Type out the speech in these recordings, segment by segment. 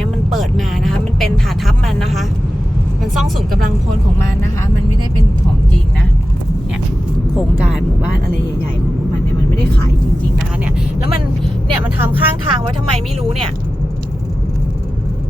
นี้ยมันเปิดมานะคะ มันเป็นฐานทัพมันนะคะ มันซ่องสุมกำลังพลของมันนะคะ มันไม่ได้เป็นของจริงนะ เนี่ยโครงการหมู่บ้านอะไรใหญ่ๆของมันเนี่ยมันไม่ได้ขายจริง ๆ นะคะ เนี่ย แล้วมันเนี่ยมันทำข้างทางไว้ทำไมไม่รู้เนี่ย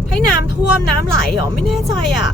ให้น้ำท่วมน้ำไหลหรอไม่แน่ใจอะ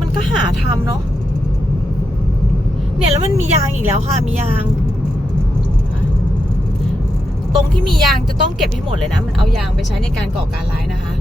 มันก็หาทำเนาะเนี่ยแล้วมันมียางอีกแล้วค่ะ มียาง ตรงที่มียางจะต้องเก็บให้หมดเลยนะ มันเอายางไปใช้ในการก่อการร้ายนะคะ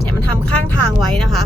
เนี่ยมันทำข้างทางไว้นะคะ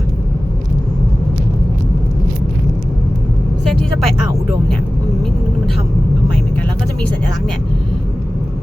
เส้นที่จะไปอ่าวอุดมเนี่ยมไม่รู้มันทำทำไมเหมือนกัน แล้วก็จะมีสัญลักษณ์เนี่ย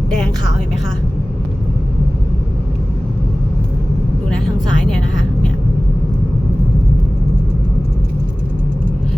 แดงขาวเห็นไหมคะ ดูนะทางซ้ายเนี่ยนะคะ เนี่ย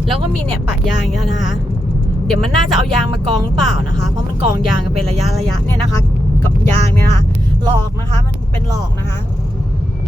แล้วก็มีเนี่ ยางอย่างเงี้ยนะคะ เดี๋ยวมันน่าจะเอายางมากองหรือเปล่านะคะ เพราะมันกองยางกันเป็นระยะระยะเนี่ยนะคะ กับยางเนี่ยนะคะหลอกนะคะ มันเป็นหลอกนะคะ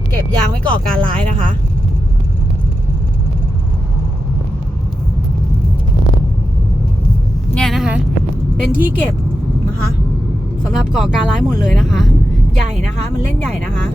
เก็บยางไว้ก่อการร้ายนะคะเนี่ยนะคะ เป็นที่เก็บนะคะสำหรับก่อการร้ายหมดเลยนะคะ ใหญ่นะคะ มันเล่นใหญ่นะคะ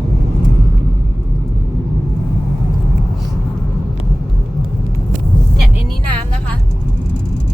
เนี่ยในนี้น้ำนะคะ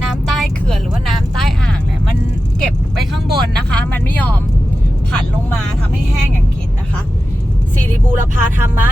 น้ำใต้เขื่อนหรือว่าน้ำใต้อ่างเนี่ย มันเก็บไปข้างบนนะคะ มันไม่ยอมผันลงมาทำให้แห้งอย่างเห็นนะคะสิริบูรพาธรรมะ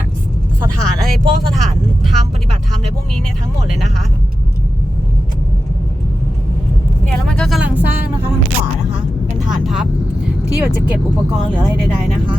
สถานอะไรพวกสถานธรรมปฏิบัติธรรมอะไรพวกนี้เนี่ยทั้งหมดเลยนะคะ เนี่ยแล้วมันก็กำลังสร้างนะคะทางขวานะคะ เป็นฐานทัพที่แบบจะเก็บอุปกรณ์หรืออะไรใด ๆนะคะ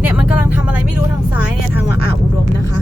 เนี่ยมันกำลังทำอะไรไม่รู้ทางซ้ายเนี่ยทางมาอ่าวอุดมนะคะ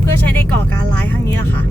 เพื่อใช้ในก่อการร้ายครั้งนี้แหละค่ะ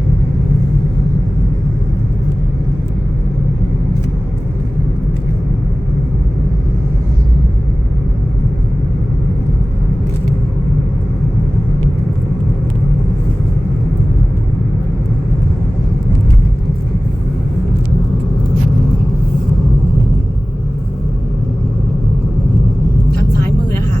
างซ้ายมือนะคะ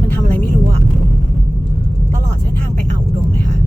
มันทำอะไรไม่รู้อะตลอดเส้นทางไปอ่าวอุดมเลยค่ะ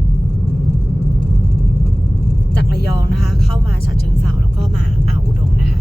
จากระยองนะคะ เข้ามาฉะเชิงเซาแล้วก็มาอ่าวอุดมนะคะ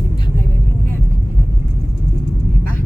นี่มันทำอะไรไว้ไม่รู้เนี่ย เห็นปะ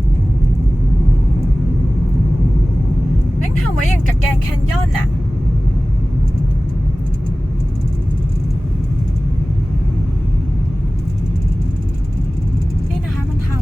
แม่งทำไว้อย่างกับแกงแคนยอนอะ นี่นะคะมันทำ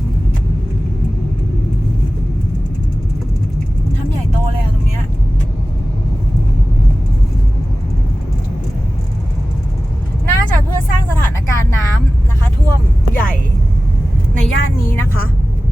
มันทำใหญ่โตเลยอะตรงเนี้ย น่าจะเพื่อสร้างสถานการณ์น้ำนะคะ ท่วมใหญ่ในย่านนี้นะคะ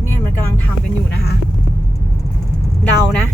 เนี่ยมันกำลังทำกันอยู่นะคะ เดานะ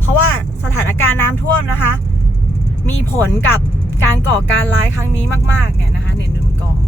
เพราะว่าสถา นการท่วมนะคะ มีผลกับการก่อการร้ายครั้งนี้มาก ๆ เนี่ยนะคะ เนี่ยดูนกอง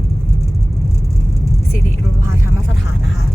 สิริรุภาธรรมสถานนะคะ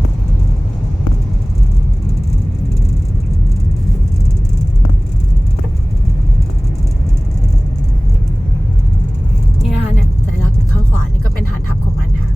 นี่นะคะเนี่ยสัญลักษณ์ข้างขวานี่ก็เป็นฐานทัพของมันค่ะ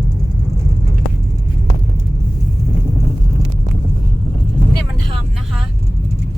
เนี่ยมันทำนะคะ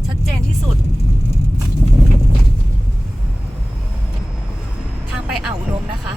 ชัดเจนที่สุด ทางไปอ่าวอุดมนะคะ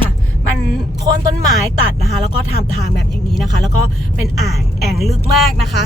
ค่ะมันโค่นต้นไม้ตัดนะคะ แล้วก็ทำทางแบบอย่างนี้นะคะ แล้วก็เป็นอ่างแอ่งลึกมากนะคะ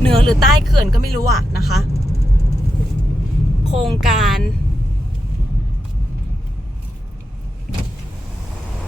เหนือหรือใต้ เขื่อนก็ไม่รู้อะนะคะ โครงการ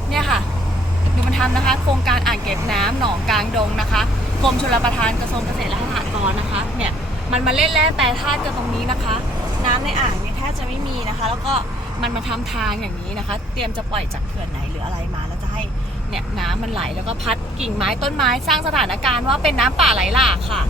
เนี่ยค่ะ ดูมันทำนะคะ โครงการอ่างเก็บน้ำหนองกลางดงนะคะกรมชลประทานกระทรวงเกษตรและสหกรณ์นะคะ เนี่ยมันมาเล่นแร่แปรธาตุกันตรงนี้นะคะ น้ำในอ่างเนี่ยแทบจะไม่มีนะคะ แล้วก็มันมาทำทางอย่างนี้นะคะ เตรียมจะปล่อยจากเขื่อนไหนหรืออะไรมาแล้วจะให้เนี่ยน้ำมันไหลแล้วก็พัดกิ่งไม้ต้นไม้สร้างสถานการณ์ว่าเป็นน้ำป่าไหลหลากค่ะ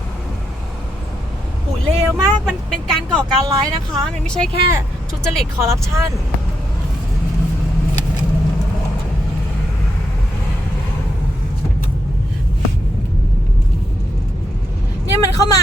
หูเลวมากมันเป็นการก่อการร้ายนะคะ มันไม่ใช่แค่ทุจริตคอร์รัปชันเนี่ยมันเข้ามา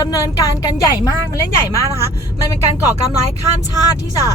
ดำเนินการกันใหญ่มากมันเล่นใหญ่มากนะคะ มันเป็นการก่อการร้ายข้ามชาติที่จะ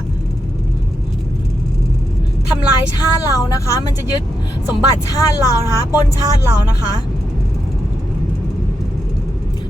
ทำลายชาติเรานะคะ มันจะยึดสมบัติชาติเรานะคะปนชาติเรานะคะ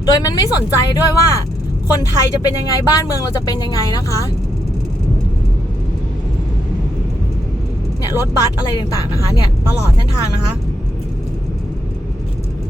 โดยมันไม่สนใจด้วยว่า คนไทยจะเป็นยังไงบ้านเมืองเราจะเป็นยังไงนะคะ เนี่ยรถบัสอะไรต่างๆนะคะ เนี่ย ตลอดเส้นทางนะคะ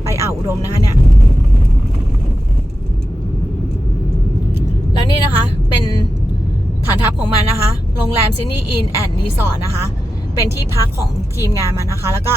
ไปอ่าวอุดมนะคะ เนี่ย แล้วนี่นะคะ เป็นฐานทัพของมันนะคะ โรงแรมซินี่อินแอนด์รีสอร์ทนะคะ เป็นที่พักของทีมงานมันนะคะ แล้วก็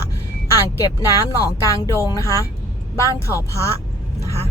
อ่างเก็บน้ำหนองกลางดงนะคะ บ้านเขาพระนะคะ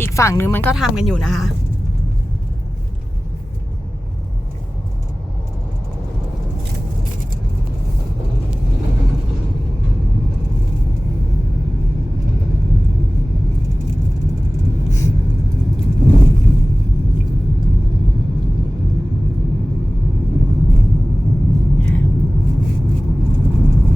อีกฝั่งนึงมันก็ทำกันอยู่นะคะ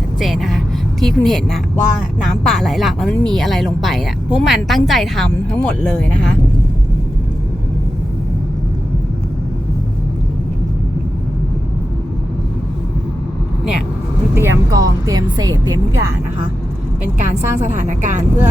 ชัดเจนนะคะ ที่ คุณเห็นนะว่าน้ำป่าไหลหลากแล้วมันมีอะไรลงไปอะพวกมันตั้งใจทำทั้งหมดเลยนะคะเนี่ยเตรียมกองเตรียมเศษเตรียมทุกอย่างนะคะ เป็นการสร้างสถานการณ์เพื่อ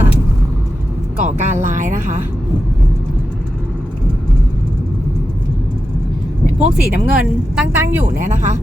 ก่อการร้ายนะคะพวกสีน้ำเงินตั้งๆอยู่เนี่ยนะคะ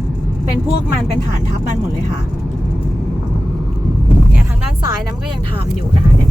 เป็นพวกมันเป็นฐานทัพมันหมดเลยค่ะางด้านซ้ายนะมันก็ยังทำอยู่นะคะเนี่ย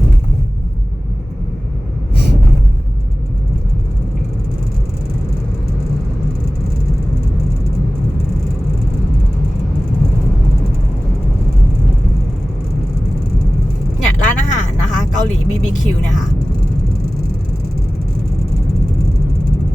เนี่ยร้านอาหารนะคะ เกาหลี BBQ เนี่ยค่ะ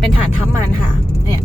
เป็นฐานทัพมันค่ะ เนี่ย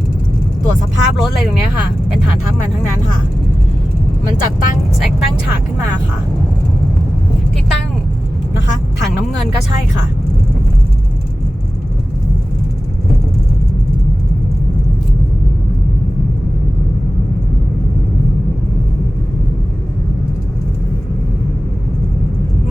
ตรวจสภาพรถอะไรตรงนี้ค่ะ เป็นฐานทัพมันทั้งนั้นค่ะ มันจัดตั้งแซกตั้งฉากขึ้นมาค่ะ งน้ำเงินก็ใช่ค่ะ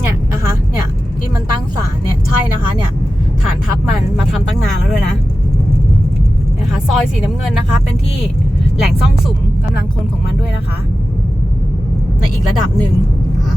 เนี่ยนะคะ เนี่ยที่มันตั้งศาลเนี่ยใช่นะคะ เนี่ย ฐานทัพมันมาทำตั้งนานแล้วด้วยนะนะคะ ซอยสีน้ำเงินนะคะ เป็นที่แหล่งซ่องสุมกำลังคนของมันด้วยนะคะ ในอีกระดับหนึ่งนะคะ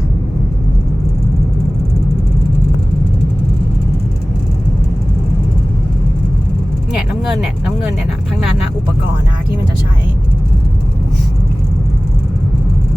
เงินเนี่ยน้ำเงินเนี่ยนะทั้งนั้นนะอุปกรณ์นะที่มันจะใช้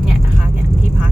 เนี่ยนะคะเนี่ยที่พัก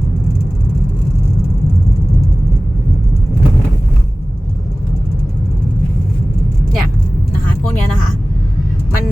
เนี่ยนะคะ พวกเนี้ยนะคะ มัน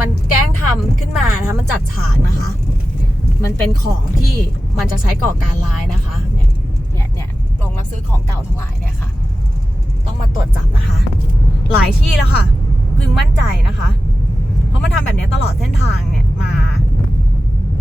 มันแกล้งทำขึ้นมานะคะ มันจัดฉากนะคะ มันเป็นของที่มันจะใช้ก่อการร้ายนะคะ เนี่ยเนี่ยเนี่ยโรงรับซื้อของเก่าทั้งหลายเนี่ยค่ะ ต้องมาตรวจจับนะคะ หลายที่แล้วค่ะพึงมั่นใจนะคะ เพราะมันทำแบบนี้ตลอดเส้นทางเนี่ยมา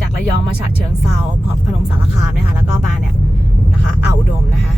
จากระยองมาฉะเชิงเซาพพนมสารคามนี่ยค่ะแล้วก็มาเนี่ยนะคะอ่าวอุดมนะคะ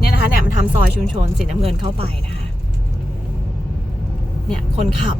เนี่ยนะคะเนี่ยมันทำซอยชุมชนสีน้ำเงินเข้าไปนะคะเนี่ยคนขับ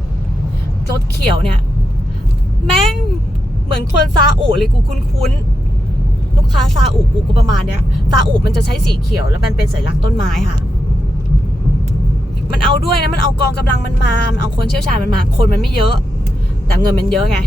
รถเขียวเนี่ย แม่ง เหมือนคนซาอุเลยกูคุ้นๆลูกค้าซาอุกูก็ประมาณเนี้ยซาอุมันจะใช้สีเขียวแล้วมันเป็นสัญลักษณ์ต้นไม้ค่ะ มันเอาด้วยนะมันเอากองกำลังมันมามันเอาคนเชี่ยวชาญมันมา คนมันไม่เยอะ แต่เงินมันเยอะไง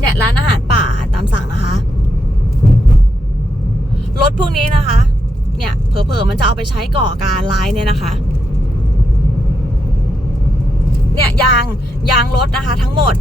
เนี่ยร้านอาหารป่าตามสั่งนะคะรถพวกนี้นะคะ เนี่ยเผลอๆมันจะเอาไปใช้ก่อการร้ายเนี่ยนะคะ เนี่ยยางยางรถนะคะ ทั้งหมด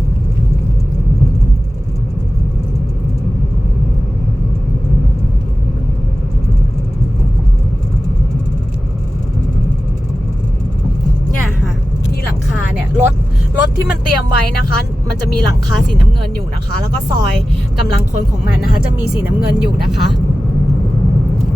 เนี่ยค่ะ ที่หลังคาเนี่ยรถรถที่มันเตรียมไว้นะคะ มันจะมีหลังคาสีน้ำเงินอยู่นะคะ แล้วก็ซอยกำลังคนของมันนะคะ จะมีสีน้ำเงินอยู่นะคะ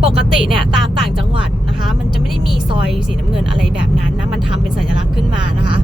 ปกติเนี่ยตามต่างจังหวัดนะคะ มันจะไม่ได้มีซอยสีน้ำเงินอะไรแบบนั้นนะ มันทำเป็นสัญลักษณ์ขึ้นมานะคะ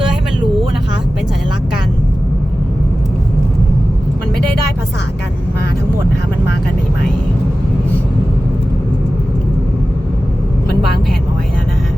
พื่อให้มันรู้นะคะ เป็นสัญลักษณ์กัน มันไม่ได้ได้ภาษากันมาทั้งหมดนะคะ มันมากันใหม่ๆมันวางแผนมาไว้แล้วนะคะ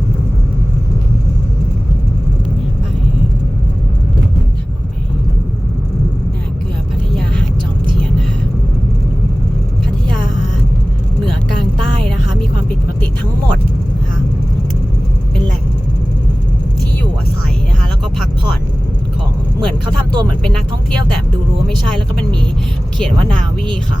เขาทำตัวเหมือนเป็นนักท่องเที่ยวแต่ดูรู้ว่าไม่ใช่ แล้วก็มันมีเขียนว่านาวีค่ะ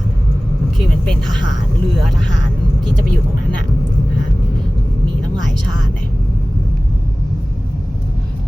คือมันเป็นทหารเรือทหารที่จะไปอยู่ตรงนั้นน่ะนะคะมีตั้งหลายชาติเนี่ย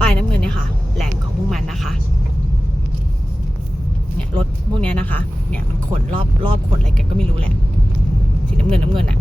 ป้ายน้ำเงินเนี่ยค่ะ แหล่งของพวกมันนะคะ เนี่ยรถพวกเนี้ยนะคะ เนี่ยมันขนรอบรอบขนอะไรกันก็ไม่รู้แหละ สีน้ำเงินน้ำเงินอะ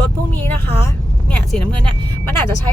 รถพวกนี้นะคะ เนี่ย สีน้ำเงินเนี่ยมันอาจจะใช้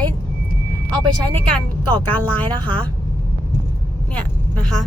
เอาไปใช้ในการก่อการร้ายนะคะ เนี่ยนะคะ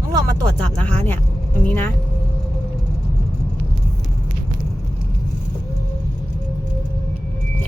ต้องลองมาตรวจจับนะคะ เนี่ยตรงนี้นะ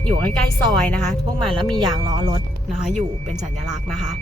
อยู่ใกล้ๆซอยนะคะ พวกมันแล้วมียางล้อรถนะคะ อยู่เป็นสัญลักษณ์นะคะ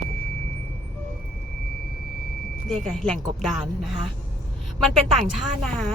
เรียกไงแหล่งกบดานนะคะ มันเป็นต่างชาตินะคะ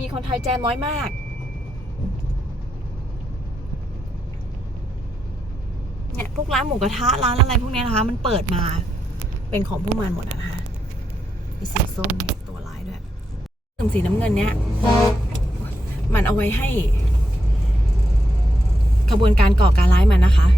มีคนไทยแจมน้อยมาก เนี่ย พวกร้านหมูกระทะร้านอะไรพวกนี้นะคะ มันเปิดมา เป็นของพวกมันหมดนะคะมีสีส้มเนี่ยตัวลายด้วยถึงสีน้ำเงินเนี้ยมันเอาไว้ให้กระบวนการก่อการร้ายมันนะคะ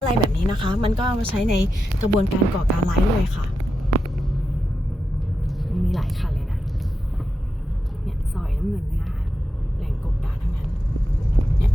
อะไรแบบนี้นะคะ มันก็มาใช้ในกระบวนการก่อการร้ายเลยค่ะมีหลายคันเลยนะเนี่ยซอยน้ำเงินเนี่ยนะคะ แหล่งกบดานทั้งนั้น เนี่ย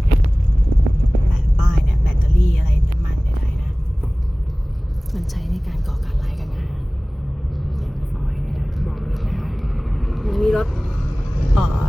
แปะป้ายเนี่ยแบตเตอรี่อะไรน้ำมันใดๆนะ มันใช้ในการก่อการร้ายกันนะเนี่ยซอยเนี่ยนะบอกเลยนะคะมันมีรถเอ่อ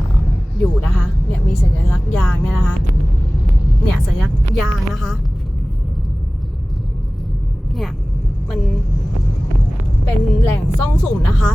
อยู่นะคะ เนี่ยมีสัญลักษณ์ยางเนี่ยนะคะ เนี่ยสัญลักษณ์ยางนะคะ เนี่ย มันเป็นแหล่งซ่องสุมนะคะ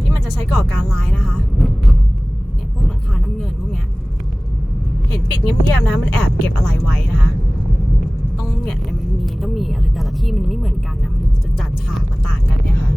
ที่มันจะใช้ก่อกา ร้ายนะคะ เนี่ยพวกหลังคาน้ำเงินพวกเนี้ย เห็นปิดเงียบๆนะ มันแอบเก็บอะไรไว้นะคะ ต้องเนี่ยเนี่ยมันมีต้องมีอะไรแต่ละที่มันไม่เหมือนกันนะ มันจะจัดฉากมาต่างกันเนี่ยค่ะ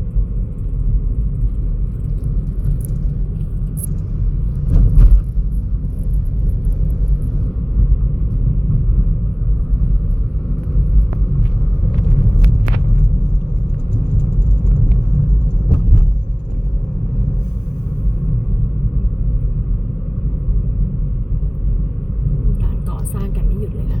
มีการก่อสร้างกันไม่หยุดเลยนะ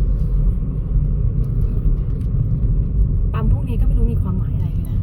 ปั๊มพวกนี้ก็ไม่รู้มีความหมายอะไรเลยนะ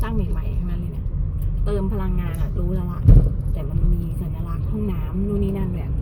สร้างใหม่ๆทั้งนั้นเลยเนี่ย เติมพลังงานอะรู้แล้วล่ะ แต่มันมีสัญลักษณ์ห้องน้ำนู่นนี่นั่นแบบ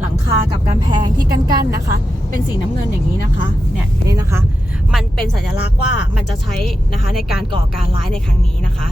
หลังคากับกำแพงที่กั้นๆนะคะ เป็นสีน้ำเงินอย่างนี้นะคะ เนี่ยนี่นะคะ มันเป็นสัญลักษณ์ว่ามันจะใช้นะคะในการก่อการร้ายในครั้งนี้นะคะ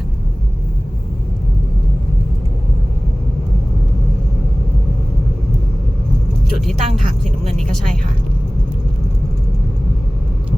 จุด ที่ตั้งถังสีน้ำเงินนี้ก็ใช่ค่ะ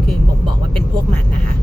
คือผมบอกว่าเป็นพวกมันนะคะ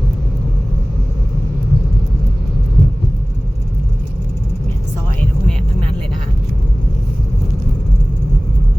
เนี่ยซอยพวกเนี้ยทั้งนั้นเลยนะคะ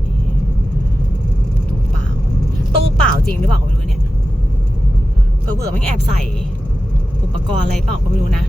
นี่ตู้เปล่า ตู้เปล่าจริงหรือเปล่าก็ไม่รู้เนี่ย เผื่อๆไม่งแอบใส่อุปกรณ์อะไรเปล่าก็ไม่รู้นะ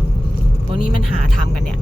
พวกนี้มันหาทำกันเนี่ย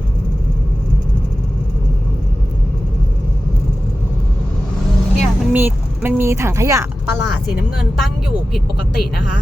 เนี่ยมันมีมันมีถังขยะประหลาดสี น้ำเงินตั้งอยู่ผิดปกตินะคะ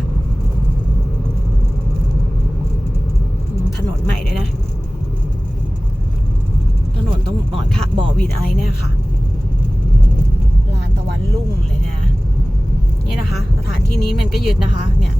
ถนนใหม่ด้วยนะ ถนนต้องหมอนค่ะบ่อวินอะไรเนี่ยค่ะลานตะวันลุ่งเลยเนยนะนี่นะคะ สถานที่นี้มันก็ยึดนะคะ เนี่ย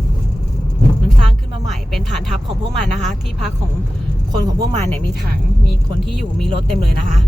มันสร้างขึ้นมาใหม่เป็นฐานทัพของพวกมันนะคะ ที่พักของคนของพวกมันเนี่ยมีถังมีคนที่อยู่มีรถเต็มเลยนะคะ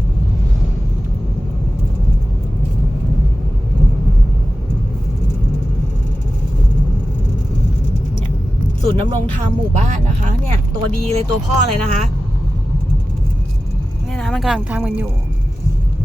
ศูนย์ดำรงธรรมหมู่บ้านนะคะ เนี่ย ตัวดีเลยตัวพ่อเลยนะคะ เนี่ยนะมันกำลังทำกันอยู่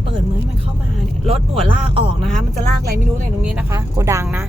เปิดมือให้มันเข้ามาเนี่ยรถหัวลากออกนะคะ มันจะลากอะไรไม่รู้เลยตรงนี้นะคะ โกดังนะ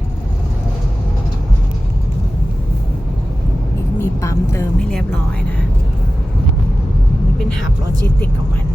นี่มีปั๊มเติมให้เรียบร้อยนะนี่เป็นหับโลจิสติกของมัน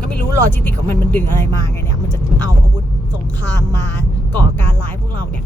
ก็ไม่รู้โลจิสติกของมันมันดึงอะไรมาไงเนี่ย มันจะเอาอาวุธสงครามมาก่อการร้ายพวกเราเนี่ย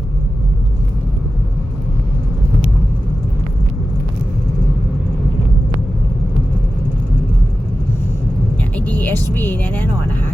DSV เนี่ยแน่นอนนะคะ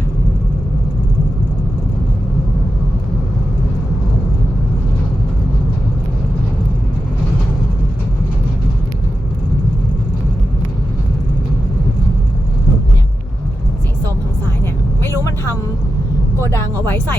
เสีส้มทางซ้ายเนี่ย ไม่รู้มันทำโกดังเอาไว้ใส่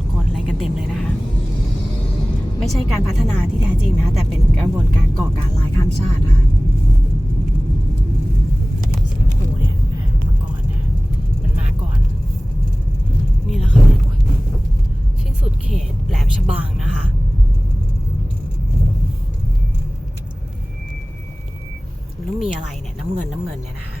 มีอะไรเนี่ย น้ำเงินน้ำเงินเนี่ยนะคะ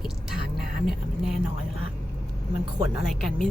ปิดทางน้ำเนี่ยมันแน่นอนละมันขนอะไรกันไม่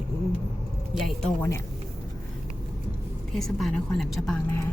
ใหญ่โตเนี่ย เทศบาลนครแหลมฉบังนะคะ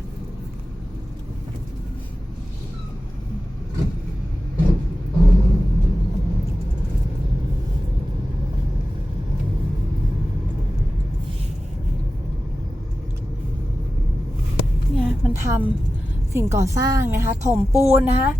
มันทำ สิ่งก่อสร้างนะคะ ถมปูนนะคะ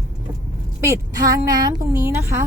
ปิดทางน้ำตรงนี้นะคะ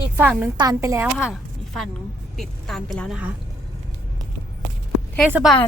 อีกฝั่งหนึ่งตันไปแล้วค่ะ อีกฝั่งหนึ่งปิดตันไปแล้วนะคะ เทศบาล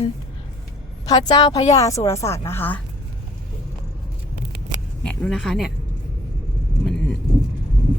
พระเจ้าพระยาสุรศักดิ์นะคะ เนี่ยดูนะคะเนี่ย มัน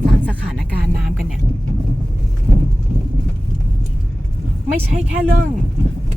สร้างสถานการณ์น้ำกันเนี่ย ไม่ใช่แค่เรื่อง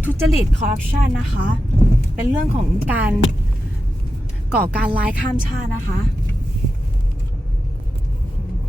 ทุจริตคอร์รัปชันนะคะ เป็นเรื่องของการก่อการร้ายข้ามชาตินะคะ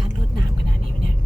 การลดน้ำขนาดนี้วะเนี่ย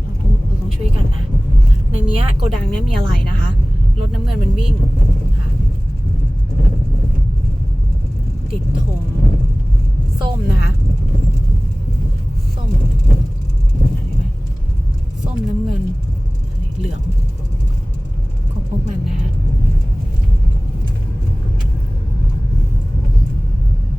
เราต้องเราต้องช่วยกันนะ ในเนี้ยโกดังเนี้ยมีอะไรนะคะรถน้ำเงินมันวิ่งค่ะติดธงส้มนะคะ ส้มส้มน้ำเงินอะไรเหลืองของพวกมันนะคะ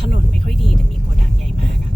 ถนนไม่ค่อยดีแต่มีโกดังใหญ่มากอะ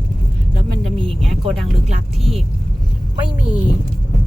แล้วมันจะมีอย่างเงี้ยโกดังลึกลับที่ไม่มี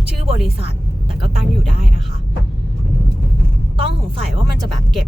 ชื่อ บริษัท แต่ก็ตั้งอยู่ได้นะคะ ต้องสงสัยว่ามันจะแบบเก็บ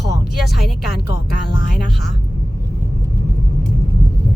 ของที่จะใช้ในการก่อการร้ายนะคะ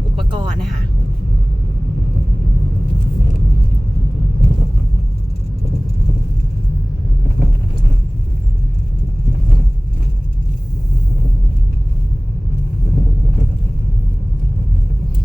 อุปกรณ์นะคะ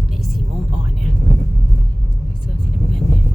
ในสีม่วงอ่อนเนี่ยเสื้อสีน้ำเงินเนี่ย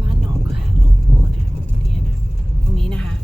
บ้านหนองขาลงโพนะคะเนี่ยนะตรงนี้นะคะ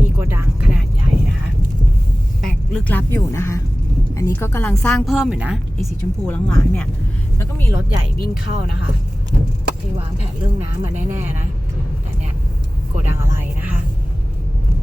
มี โกดังขนาดใหญ่นะคะแปลกลึกลับอยู่นะคะ อันนี้ก็กำลังสร้างเพิ่มอยู่นะไอสีชมพูหลังๆเนี่ย แล้วก็มีรถใหญ่วิ่งเข้านะคะที่วางแผนเรื่องน้ำมาแน่ๆนะแต่เนี่ยโกดังอะไรนะคะ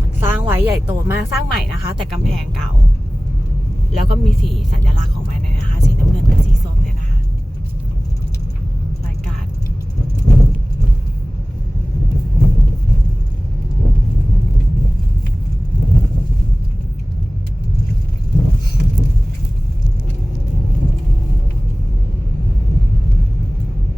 มันสร้างไว้ใหญ่โตมากสร้างใหม่นะคะ แต่กำแพงเก่า แล้วก็มีสีสัญลักษณ์ของมันเนี่ยนะคะ สีน้ำเงินกับสีส้มเนี่ยนะคะรายการ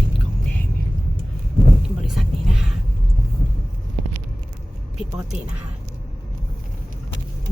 ติดของแดงเนี่ยบริษัทนี้นะคะ ผิดป กตินะคะ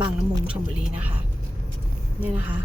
บางละมุงชมบุรีนะคะ เนี่ยนะคะ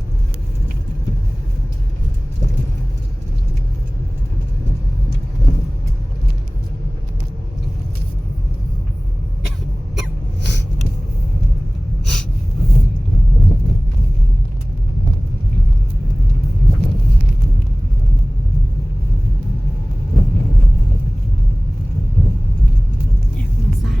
เนี่ยมันสร้าง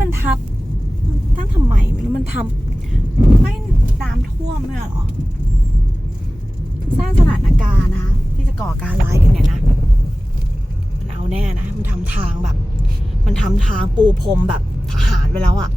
มันทับ มันตั้งทำไมไม่รู้มันทำไม่น้ำท่วมไม่เหรอ สร้างสถานการณ์นะคะที่จะก่อการร้ายกันเนี่ยนะ มันเอาแน่นะ มันทำทางแบบ มันทำทางปูพรมแบบทหารไปแล้วอะ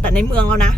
แต่ในเมืองแล้วนะ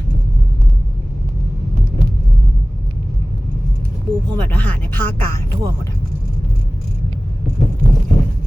ปูพรมแบบทหารในภาคกลางทั่วหมดอะ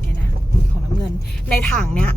เนี่ยนะในถังเนี่ย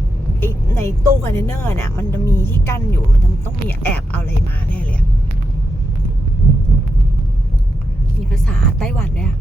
ในตู้คอนเทนเนอร์เนี่ย มันจะมีที่กั้นอยู่มันจะต้องมีแอบเอาอะไรมาแน่เลยมีภาษาไต้หวันด้วยอะ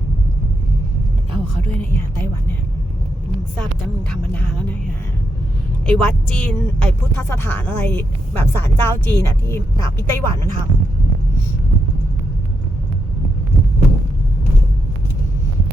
เอาเขาด้วยนะไอ้หาไต้หวันเนี่ยมึงทราบจะมึงทำมานานแล้วนะ ไอ้วัดจีน ไอ้พุทธสถานอะไรแบบศาลเจ้าจีนอะที่ดาบพี่ไต้หวันมันทำ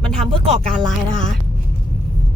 มันทำเพื่อก่อการร้ายนะคะ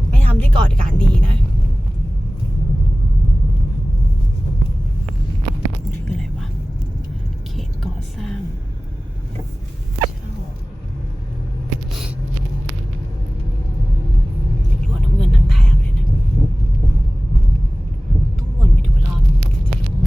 ไม่ทำที่ก่อการดีนะชื่ออะไรวะเขตก่อสร้างเช่าหัวน้ำเงินทั้งแถบเลยนะต้องวนไปดูรอบจะรู้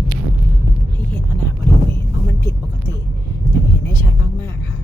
ให้เห็นอนาบริเวณเพราะมันผิดปกติอยากเห็นได้ชัดมากๆค่ะ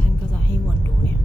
ท่านก็จะให้วนดูเนี่ย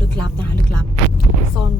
ลึกลับนะคะลึกลับ ซ่อน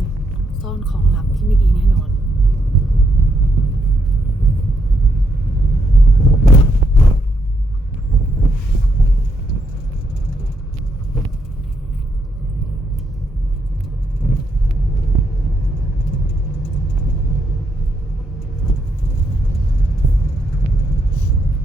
ซ่อนของลับที่ไม่ดีแน่นอน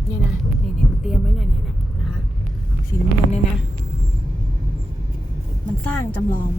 เนี่ยนะนี่นี่ เตรียมไว้เลยเนี่ยเนี่ยนะคะสีน้ำเงินเนี่ยนะ มันสร้างจำลอง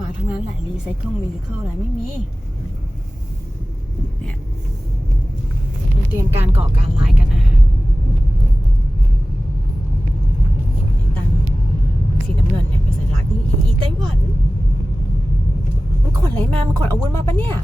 มาทั้งนั้นแหละรีไซเคิลรีไซเคิลอะไรไม่มีเนี่ยมันเตรียมการก่อการร้ายกันนะคะตั้งสีน้ำเงินเนี่ยเป็นสัญลักษณ์อีอีอีไต้หวัน มันขนอะไรมา มันขนอาวุธมาปะเนี่ย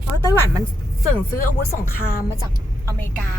เพราะไต้หวันมันส่งซื้ออาวุธสงครามมาจากอเมริกา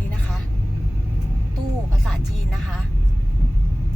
นี่นะคะ ตู้ ภาษาจีนนะคะ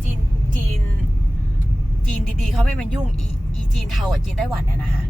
จีนจีน จีนดีๆเขาไม่มันยุ่งอีอีจีนเทากับจีนไต้หวันเนี่ยนะคะ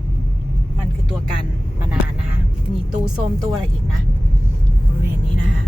มันคือตัวกันมานานนะคะ มีตู้ส้มตู้อะไรอีกนะบริเวณนี้นะคะ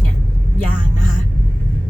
เนี่ยยางนะคะ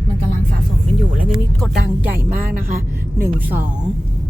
มันกำลังสะสมกันอยู่ แล้วนี่กดดังใหญ่มากนะคะหนึ่งสอง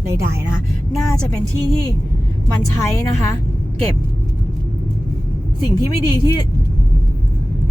ใดๆนะคะน่าจะเป็นที่ที่มันใช้นะคะ เก็บสิ่งที่ไม่ดีที่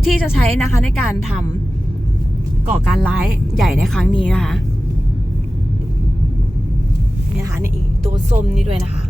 ที่จะใช้นะคะในการทำก่อการร้ายใหญ่ในครั้งนี้นะคะเนี่ยนะคะในอีกตัวส้มนี่ด้วยนะคะ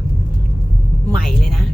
ใหม่เลยนะ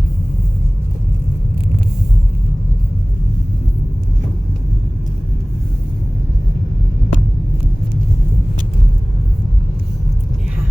นี่ค่ะ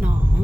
หนอง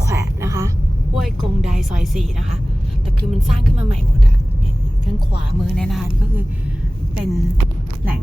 แขมนะคะห้วยกงไดซอยสี่นะคะ แต่คือมันสร้างขึ้นมาใหม่หมดอะข้างขวามือเนี่ยนะคะก็คือ เป็นแหล่ง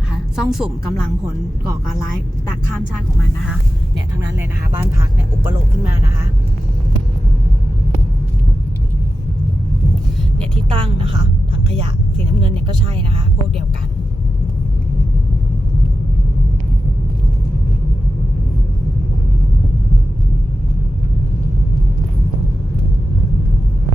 นะคะซ่องสุมกำลังพลก่อการร้ายตักข้ามชาติของมันนะคะเนี่ยทั้งนั้นเลยนะคะ บ้านพักเนี่ยอุปโลกขึ้นมานะคะ เนี่ยที่ตั้งนะคะถังขยะสีน้ำเงินเนี่ยก็ใช่นะคะ พวกเดียวกัน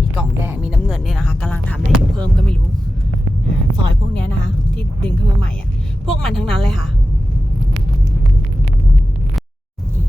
มีกล่องแดง มีน้ำเงินเนี่ยนะคะกำลังทำอะไรอยู่เพิ่มก็ไม่รู้นะซอยพวกเนี้ยนะคะ ที่ดึงขึ้นมาใหม่อะ พวกมันทั้งนั้นเลยค่ะอี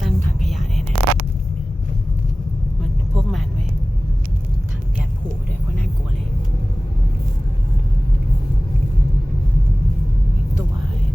ตั้งถังขยะเนี่ยนะมันเป็นพวกมันเว้ยถังแก๊สผูกด้วยก็น่ากลัวเลย ตัว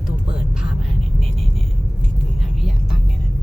ตัวเปิดพามาเนี่ยเนี่ยเนี่ยเนี่ยที่ถังขยะตั้งเนี่ยนะ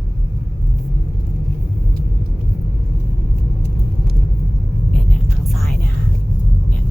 เนี่ยเนี่ยทางซ้ายเนี่ยค่ะเนี่ย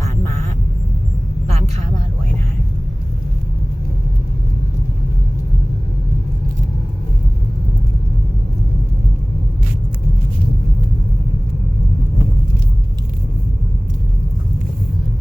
ร้านม้า ร้านค้ามารวยนะคะ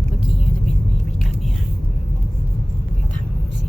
เมื่อกี้ก็จะเป็นนี่พิกัดเนี่ยไปทางสี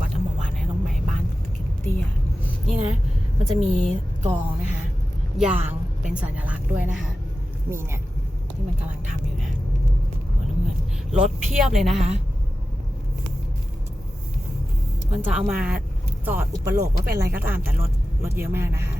วัดอมรวานนะต้องไปบ้านเตี้ย นี่นะ มันจะมีกองนะคะ ยางเป็นสัญลักษณ์ด้วยนะคะ มีเนี่ย ที่มันกำลังทำอยู่นะหัวน้ำเงินรถเพียบเลยนะคะ มันจะเอามาจอดอุปโลกว่าเป็นอะไรก็ตามแต่รถรถเยอะมากนะคะ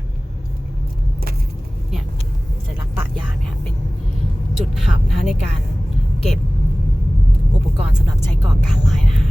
เนี่ยสัญลักษณ์ปะยางเนี่ยเป็นจุดหับนะคะในการเก็บอุปกรณ์สำหรับใช้ก่อการร้ายนะคะ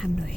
ทำโดย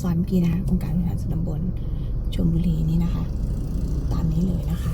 ซอยเมื่อกี้นะองค์การบริหารส่วนตำบลชลบุรีนี่นะคะ ตามนี้เลยนะคะ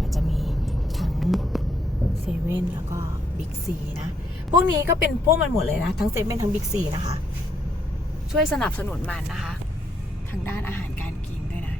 มันจะมีทั้งเซเว่นแล้วก็บิ๊กซีนะ พวกนี้ก็เป็นพวกมันหมดเลยนะ ทั้งเซเว่นทั้งบิ๊กซีนะคะ ช่วยสนับสนุนมันนะคะ ทางด้านอาหารการกินด้วยนะ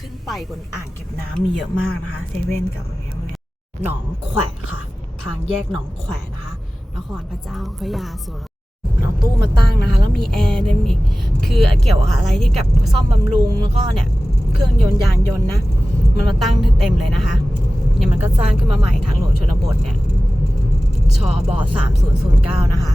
ขึ้นไปบนอ่างเก็บน้ำมีเยอะมากนะคะเซเว่นกับอะไรพวกเนี้ยหนองแขวะค่ะ ทางแยกหนองแขวะนะคะ นครพระเจ้าพระยาสุร ตู้มาตั้งนะคะ แล้วมีแอร์ด้วยอีกคือเกี่ยวกับอะไรที่กับซ่อมบำรุงแล้วก็เนี่ยเครื่องยนต์ยานยนต์นะ มันมาตั้งเต็มเลยนะคะเนี่ยมันก็สร้างขึ้นมาใหม่ทางหลวงชนบทเนี่ยชอบอ3009 นะคะ